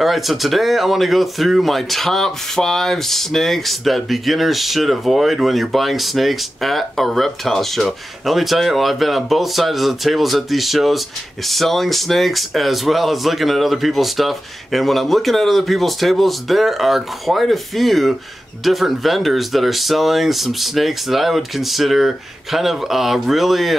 Alright, so today I want to go through my top five snakes that beginners should avoid when you're buying snakes at a reptile show. Let me tell you, well, I've been on both sides of the tables at these shows, selling snakes as well as looking at other people's stuff. And when I'm looking at other people's tables, there are quite a few different vendors that are selling some snakes that I would consider kind of a really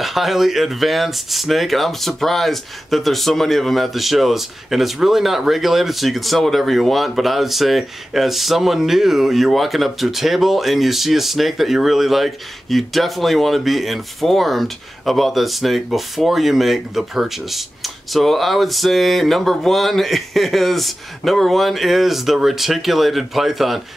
highly advanced snake. I'm surprised that there's so many of them at the shows. And it's really not regulated, so you can sell whatever you want. But I would say, as someone new, you're walking up to a table and you see a snake that you really like, you definitely want to be informed about that snake before you make the purchase. So I would say number one is number one is the reticulated python.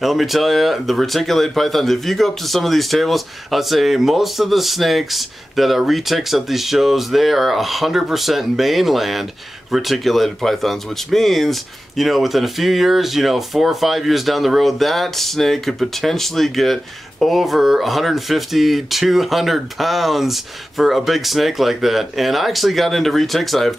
And let me tell you, the reticulated python. If you go up to some of these tables, I'd say most of the snakes that are retics at these shows, they are 100% mainland reticulated pythons, which means you know within a few years, you know four or five years down the road, that snake could potentially get over 150 200 pounds for a big snake like that. And I actually got into retics. I have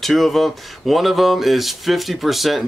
two of them one of them is 50%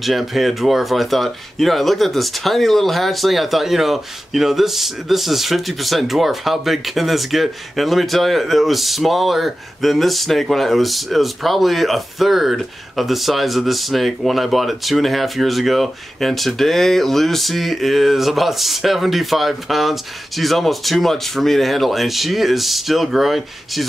Jampea dwarf. And I thought you know I looked at this tiny little hatchling. I thought you know you know this this is 50% dwarf. How big can this get? And let me tell you it was smaller than this snake when I, it was it was probably a third of the size of this snake when I bought it two and a half years ago. And today Lucy is about 75 pounds. She's almost almost too much for me to handle and she is still growing. She's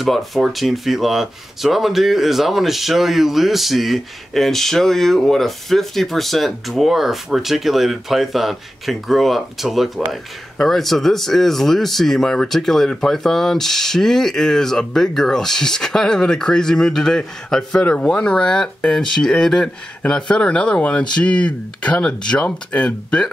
about 14 feet long. So what I'm gonna do is I'm gonna show you Lucy and show you what a 50% dwarf reticulated python can grow up to look like. All right, so this is Lucy, my reticulated python. She is a big girl. She's kind of in a crazy mood today. I fed her one rat and she ate it, and I fed her another one and she kind of jumped and bit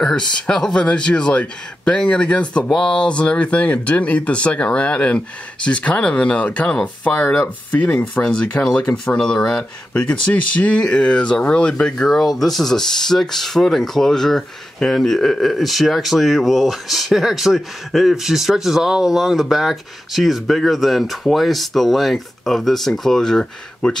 herself, and then she was like banging against the walls and everything, and didn't eat the second rat. And she's kind of in a kind of a fired up feeding frenzy, kind of looking for another rat. But you can see she is a really big girl. This is a six foot enclosure, and uh, uh, she actually will. She actually, if she stretches all along the back, she is bigger than twice the length of this enclosure, which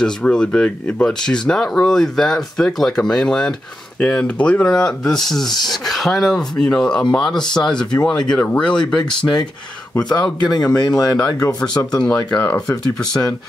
is really big. But she's not really that thick like a mainland. And believe it or not, this is kind of, you know, a modest size. If you want to get a really big snake without getting a mainland, I'd go for something like a 50%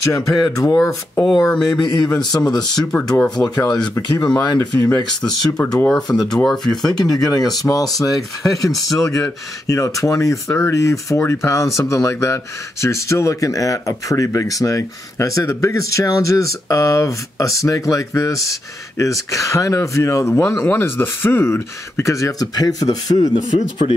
Jampea dwarf, or maybe even some of the super dwarf localities. But keep in mind, if you mix the super dwarf and the dwarf, you're thinking you're getting a small snake, they can still get, you know, 20, 30, 40 pounds, something like that. So you're still looking at a pretty big snake. And I say the biggest challenges of a snake like this is kind of, you know, one, one is the food, because you have to pay for the food, and the food's pretty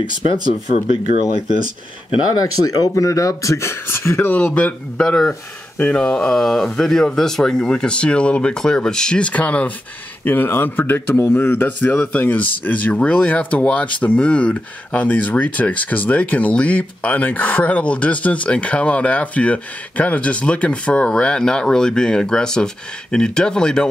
expensive for a big girl like this. And I'd actually open it up to, to get a little bit better you know, uh, video of this where we can see her a little bit clearer. But she's kind of in an unpredictable mood. That's the other thing is is you really have to watch the mood on these retics because they can leap an incredible distance and come out after you, kind of just looking for a rat, not really being aggressive. And you definitely don't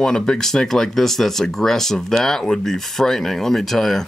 want a big snake like this that's aggressive. That would be frightening. Let me tell you.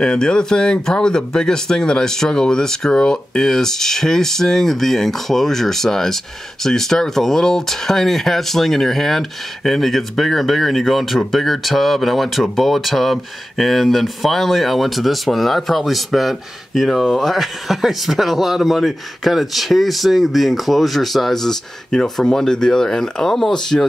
And the other thing, probably the biggest thing that I struggle with this girl is chasing the enclosure size. So you start with a little tiny hatchling in your hand and it gets bigger and bigger and you go into a bigger tub and I went to a boa tub and then finally I went to this one and I probably spent, you know, I, I spent a lot of money kind of chasing the enclosure sizes, you know, from one to the other and almost, you know,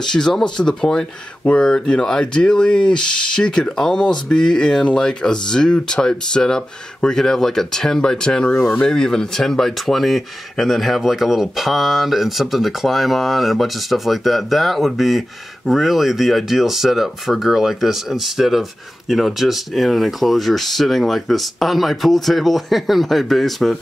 she's almost to the point where, you know, ideally she could almost be in like a zoo type setup where you could have like a 10 by 10 room or maybe even a 10 by 20 and then have like a little pond and something to climb on and a bunch of stuff like that. That would be really the ideal setup for a girl like this instead of, you know, just in an enclosure sitting like this on my pool table in my basement.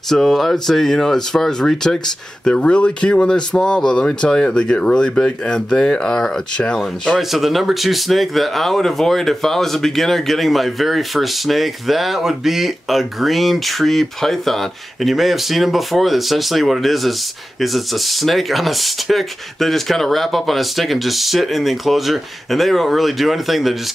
So I would say, you know, as far as retics, they're really cute when they're small, but let me tell you, they get really big and they are a challenge. All right, so the number two snake that I would avoid if I was a beginner getting my very first snake that would be a green tree python. And you may have seen them before. Essentially what it is is, is it's a snake on a stick. They just kind of wrap up on a stick and just sit in the enclosure. And they don't really do anything. They just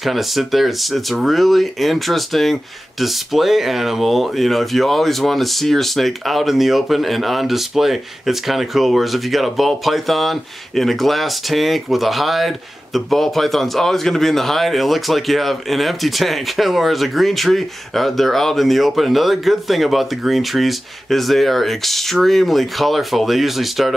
kind of sit there. It's, it's a really interesting display animal. You know, if you always want to see your snake out in the open and on display, it's kind of cool. Whereas if you got a ball python in a glass tank with a hide, the ball python's always going to be in the hide. It looks like you have an empty tank. Whereas a green tree, uh, they're out in the open. Another good thing about the green trees is they are extremely colorful. They usually start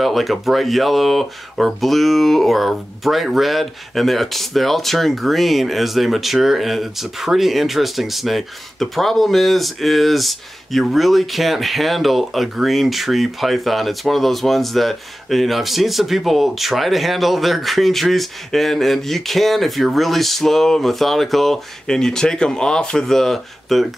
out like a bright yellow or blue or a bright red and they, they all turn green as they mature and it's a pretty interesting snake. The problem is, is you really can't handle a green tree python. It's one of those ones that, you know, I've seen some people try to handle their green trees and, and you can if you're really slow and methodical and you take them off of the, the,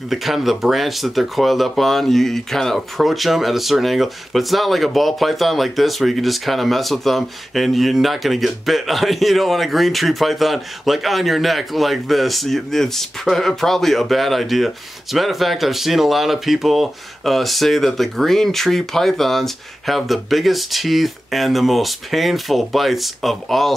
the kind of the branch that they're coiled up on, you, you kind of approach them at a certain angle, but it's not like a ball python like this where you can just kind of mess with them and you're not going to get bit. you don't want a green tree python like on your neck like this. It's pr probably a bad idea. As a matter of fact, I've seen a lot of people uh, say that the green tree pythons have the biggest teeth and the most painful bites of all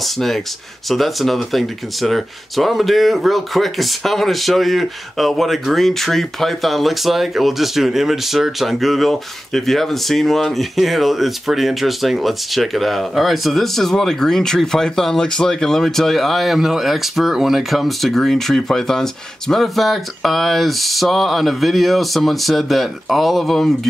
snakes. So that's another thing to consider. So what I'm gonna do real quick is I'm gonna show you uh, what a green tree python looks like. We'll just do an image search on Google. If you haven't seen one, you know, it's pretty interesting. Let's check it out. All right, so this is what a green tree python looks like. And let me tell you, I am no expert when it comes to green tree pythons. As a matter of fact, I saw on a video, someone said that all of them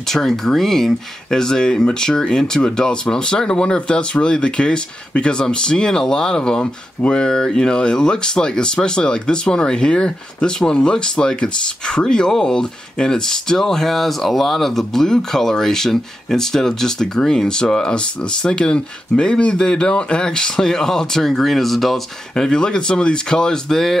turn green as they mature into adults. But I'm starting to wonder if that's really the case because I'm seeing a lot of them where, you know, it looks like, especially like this one right here, this one looks like it's pretty old and it still has a lot of the blue coloration instead of just the green. So I was, I was thinking maybe they don't actually all turn green as adults. And if you look at some of these colors, they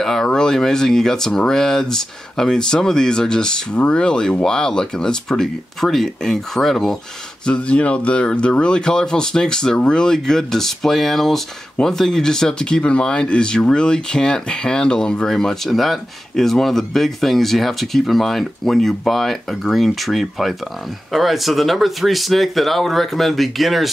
are really amazing. You got some reds. I mean, some of these are just really wild looking. That's pretty, pretty incredible. So, you know, they're, they're really colorful snakes. They're really good display animals. One thing you just have to keep in mind is you really can't handle them very much. And that is one of the big things you have to keep in mind when you buy a green tree python. All right, so the number three snake that I would recommend beginners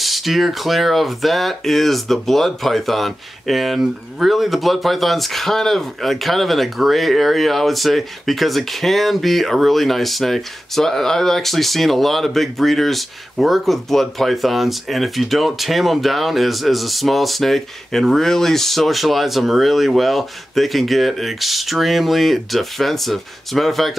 steer clear of, that is the blood python. And really the blood python's kind of, uh, kind of in a gray area, I would say, because it can be a really nice snake. So I, I've actually seen a lot of big breeders work with blood pythons and if you don't tame them down as, as a small snake and really socialize them really well, they can get extremely defensive. As a matter of fact,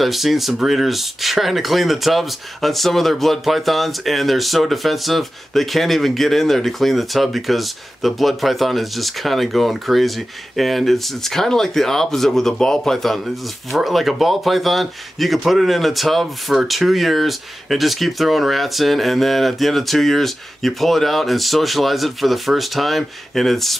I've seen some breeders trying to clean the tubs on some of their blood pythons and they're so defensive they can't even get in there to clean the tub because the blood python is just kind of going crazy. And it's it's kind of like the opposite with a ball python. For, like a ball python, you could put it in a tub for two years and just keep throwing rats in and then at the end of two years, you pull it out and socialize it for the first time, and it's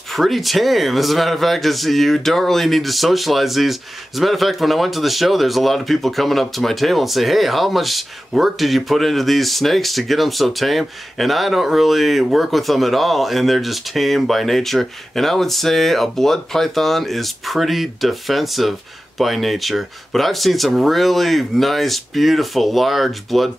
pretty tame. As a matter of fact, you don't really need to socialize these. As a matter of fact, when I went to the show, there's a lot of people coming up to my table and say, hey, how much work did you put into these snakes to get them so tame? And I don't really work with them at all, and they're just tame by nature. And I would say a blood python is pretty defensive by nature. But I've seen some really nice, beautiful, large blood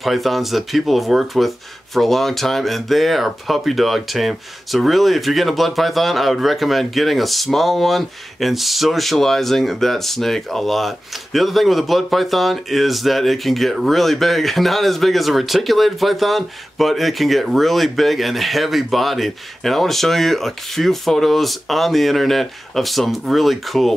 pythons that people have worked with for a long time and they are puppy dog tame. So really if you're getting a blood python I would recommend getting a small one and socializing that snake a lot. The other thing with a blood python is that it can get really big. Not as big as a reticulated python but it can get really big and heavy bodied. And I want to show you a few photos on the internet of some really cool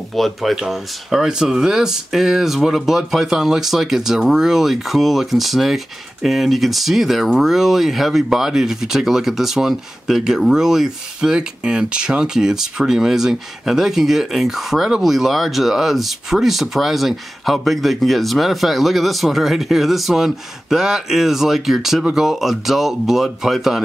blood pythons. Alright so this is what a blood python looks like. It's a really cool looking snake and you can see they're really heavy bodied. If you take a look at this one they get really thick and chunky. It's pretty amazing. And they can get incredibly large. Uh, it's pretty surprising how big they can get. As a matter of fact look at this one right here. This one that is like your typical adult blood python.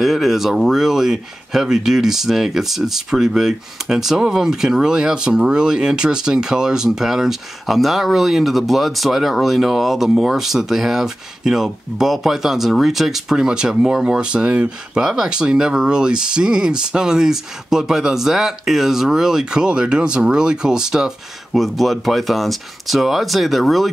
It is a really heavy duty snake. It's it's pretty big. And some of them can really have some really interesting colors and patterns. I'm not really into the blood so I don't really know all the morphs that they have. You know ball pythons and retics pretty much have more morphs than any, but I've actually never really seen some of these blood pythons. That is really cool. They're doing some really cool stuff with blood pythons. So I'd say they're really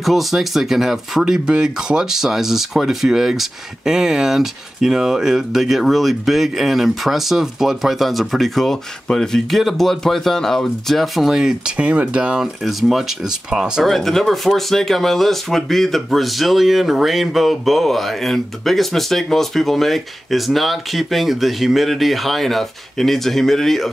cool snakes. They can have pretty big clutch sizes, quite a few eggs, and you know it, they get really big and impressive. Blood pythons are pretty cool, but if you get a blood python, I would definitely tame it down as much as possible. All right, the number four snake on my list would be the Brazilian rainbow boa, and the biggest mistake most people make is not keeping the humidity high enough. It needs a humidity of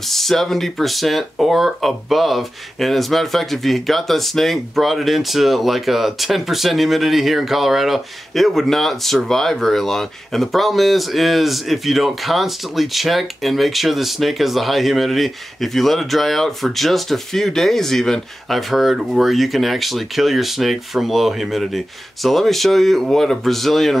70% or above, and as a matter of fact, if you got that snake, brought it into like a 10% humidity here in Colorado, it would not survive very long. And the problem is, is if you don't constantly check and make sure the snake has the high humidity, if you let it dry out for just a few days even, I've heard where you can actually kill your snake from low humidity. So let me show you what a Brazilian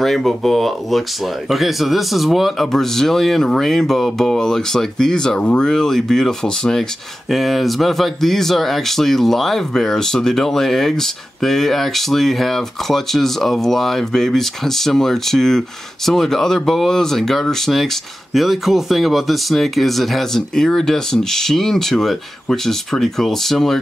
rainbow boa looks like. Okay, so this is what a Brazilian rainbow boa looks like. These are really beautiful snakes. And as a matter of fact, these are actually live bearers, so they don't lay eggs. They actually have clutches of live babies similar to similar to other boas and garter snakes. The other cool thing about this snake is it has an iridescent sheen to it, which is pretty cool, similar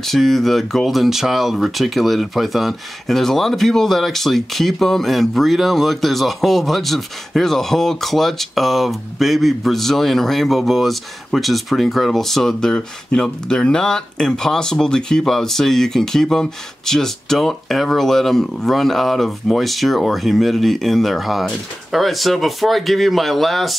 to the golden child reticulated python. And there's a lot of people that actually keep them and breed them. Look, there's a whole bunch of, here's a whole clutch of baby Brazilian rainbow boas, which is pretty incredible. So they're, you know, they're not impossible to keep. I would say you can keep them. Just don't ever let them run out of moisture or humidity in their hide. All right, so before I give you my last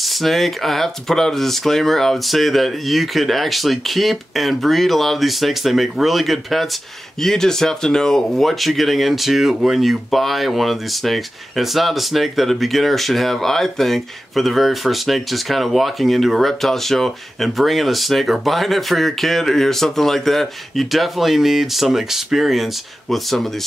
snake, I have to put out a disclaimer. I would say that you could actually keep and breed a lot of these snakes. They make really good pets. You just have to know what you're getting into when you buy one of these snakes. And it's not a snake that a beginner should have, I think, for the very first snake, just kind of walking into a reptile show and bringing a snake or buying it for your kid or something like that. You definitely need some experience with some of these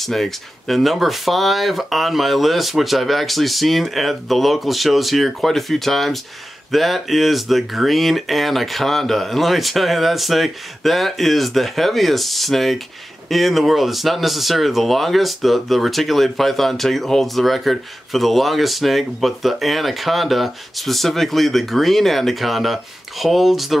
snakes. And number five on my list, which I've actually seen at the local shows here quite a few times, that is the green anaconda. And let me tell you, that snake, that is the heaviest snake in the world. It's not necessarily the longest. The, the reticulated python holds the record for the longest snake, but the anaconda, specifically the green anaconda, holds the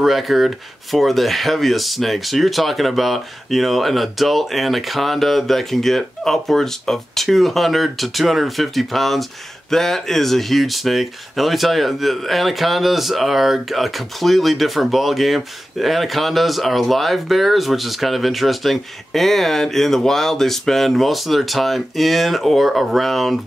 record for the heaviest snake. So you're talking about, you know, an adult anaconda that can get upwards of 200 to 250 pounds. That is a huge snake. And let me tell you, anacondas are a completely different ball game. Anacondas are live bearers, which is kind of interesting. And in the wild, they spend most of their time in or around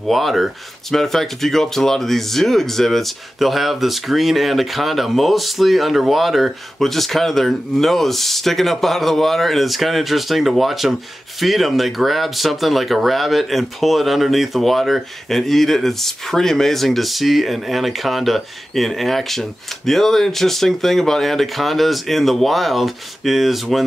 water. As a matter of fact, if you go up to a lot of these zoo exhibits, they'll have this green anaconda mostly underwater with just kind of their nose sticking up out of the water. And it's kind of interesting to watch them feed them. They grab something like a rabbit and pull it underneath the water and eat it. It's pretty amazing to see an anaconda in action. The other interesting thing about anacondas in the wild is when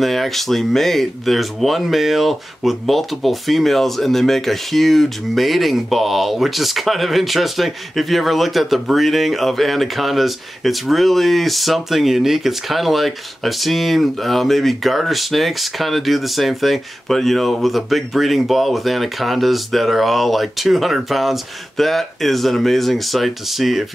they actually mate, there's one male with multiple females and they make a huge mating ball, which is kind of interesting. If you ever looked at the breeding of anacondas, it's really something unique. It's kind of like I've seen uh, maybe garter snakes kind of do the same thing, but you know, with a big breeding ball with anacondas that are all like 200 pounds, that is an amazing sight to see if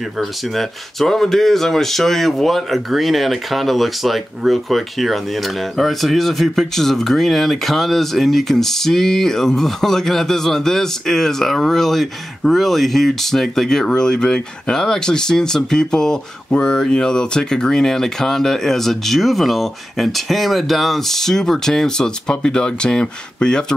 you've ever seen that. So what I'm gonna do is I'm gonna show you what a green anaconda looks like real quick here on the internet. All right, so here's a few pictures of green anacondas and you can see, looking at this one, this is a really, really huge snake. They get really big. And I've actually seen some people where, you know, they'll take a green anaconda as a juvenile and tame it down super tame, so it's puppy dog tame. But you have to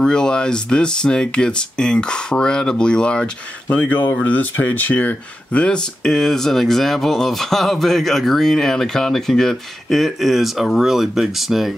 realize this snake gets incredibly large. Let me go over to this page here. This is an example of how big a green anaconda can get. It is a really big snake.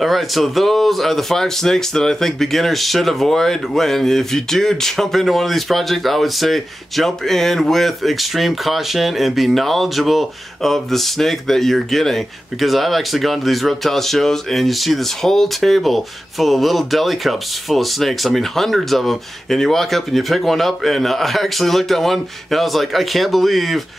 All right, so those are the five snakes that I think beginners should avoid when, if you do jump into one of these projects, I would say jump in with extreme caution and be knowledgeable of the snake that you're getting. Because I've actually gone to these reptile shows and you see this whole table full of little deli cups full of snakes. I mean, hundreds of them. And you walk up and you pick one up and I actually looked at one and I was like, I can't believe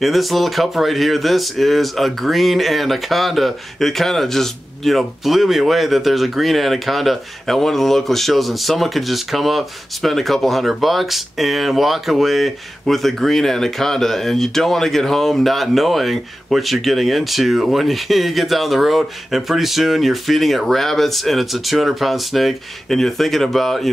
in this little cup right here, this is a green anaconda. It kind of just you know blew me away that there's a green anaconda at one of the local shows and someone could just come up spend a couple hundred bucks and walk away with a green anaconda. And you don't want to get home not knowing what you're getting into when you get down the road and pretty soon you're feeding it rabbits and it's a 200 pound snake and you're thinking about you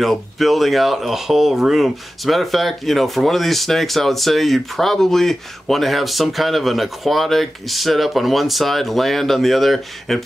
know building out a whole room. As a matter of fact you know for one of these snakes I would say you'd probably want to have some kind of an aquatic set up on one side land on the other and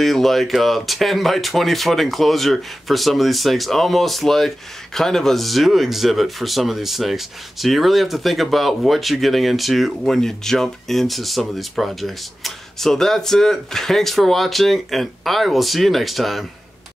probably like a 10 by 20 foot enclosure for some of these snakes almost like kind of a zoo exhibit for some of these snakes. So you really have to think about what you're getting into when you jump into some of these projects. So that's it. Thanks for watching and I will see you next time